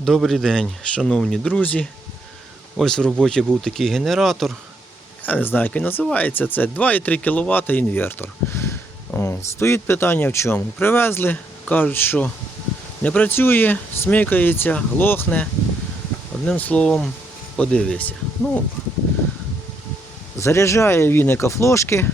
Добрий день, шановні друзі. Ось в роботі був такий генератор. Я не знаю, як він називається. Це 2,3 кВт інвертор. Стоїть питання в чому? Привезли, кажуть, що не працює, смикається, глохне. Одним словом, подивися. Ну, заряджає він екофлошки,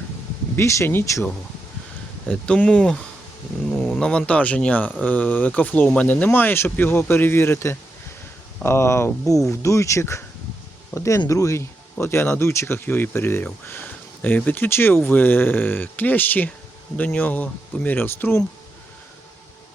більше нічого. Е, Тому ну, навантаження е, екофлоу у мене немає, щоб його перевірити. А був дуйчик, один, другий. От я на дуйчиках його і перевіряв. Е, Підключив е, клещі до нього, поміряв струм.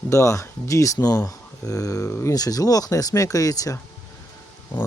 Да, дійсно, він щось глохне, смикається.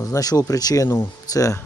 Знайшов причину це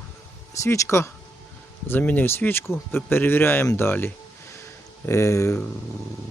свічка. Замінив свічку, перевіряємо далі. Е,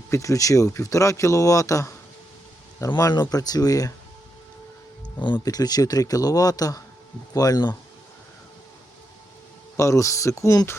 Підключив 1,5 кВт. Нормально працює. Підключив 3 кВт. Буквально пару секунд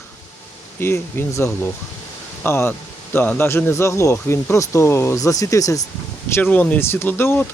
і він заглох. А, так, навіть не заглох, він просто засвітився червоний світлодіод.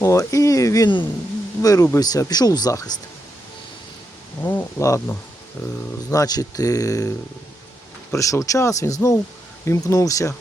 О, і він вирубився, пішов у захист. Ну, ладно. Е, Значить, е, прийшов час, він знову вімкнувся.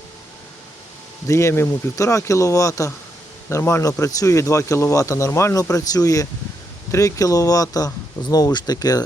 Даємо йому 1,5 кВт. Нормально працює, 2 кВт нормально працює, 3 кВт. Знову ж таки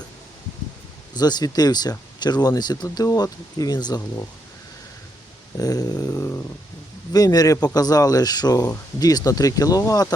засвітився червоний світлодіод і він заглох. Е, Виміри показали, що дійсно 3 кВт.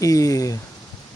І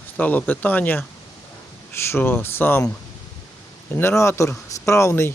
стало питання, що сам генератор справний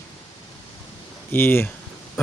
і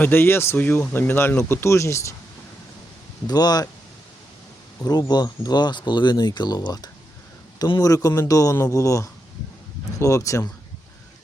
дає свою номінальну потужність 2, грубо 2,5 кВт. Тому рекомендовано було хлопцям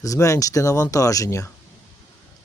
зменшити навантаження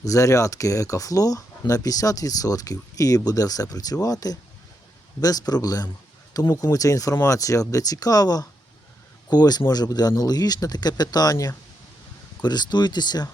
зарядки EcoFlow на 50% і буде все працювати без проблем. Тому кому ця інформація буде цікава, когось може буде аналогічне таке питання. Користуйтеся,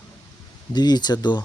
дивіться до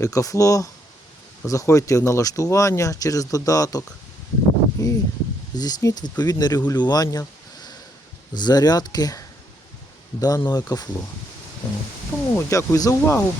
EcoFlow, заходьте в налаштування через додаток і здійсніть відповідне регулювання зарядки даного екофло. Тому дякую за увагу.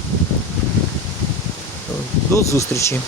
До зустрічі!